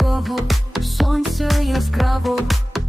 ранково, сонце яскраво,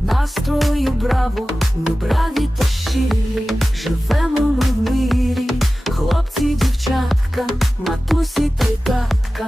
настрою браво, ми браві та щирі, живемо ми в мирі, хлопці, дівчатка, матусі та й татка,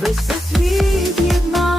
весь світ єдна.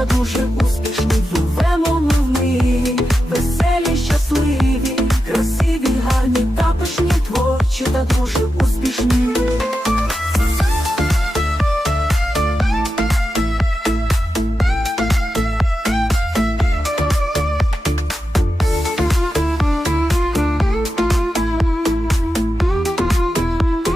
Та дуже успішні. Живемо ми в мирі, веселі, щасливі, красиві, гарні та пишні, творчі та дуже успішні.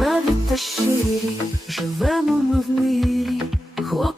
Навіть та живемо ми в мирі,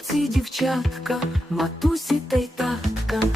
хлопці, дівчатка, матусі та й татка,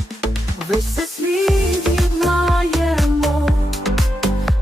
весь світ єднаємо,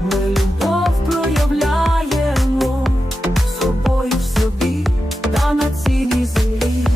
ми любов проявляємо собою в собі та на цілій землі.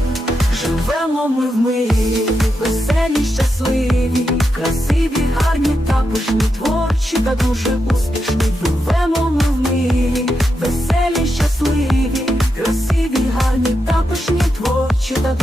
Живемо ми в мирі.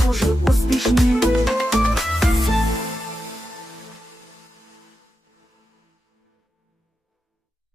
дуже успешнее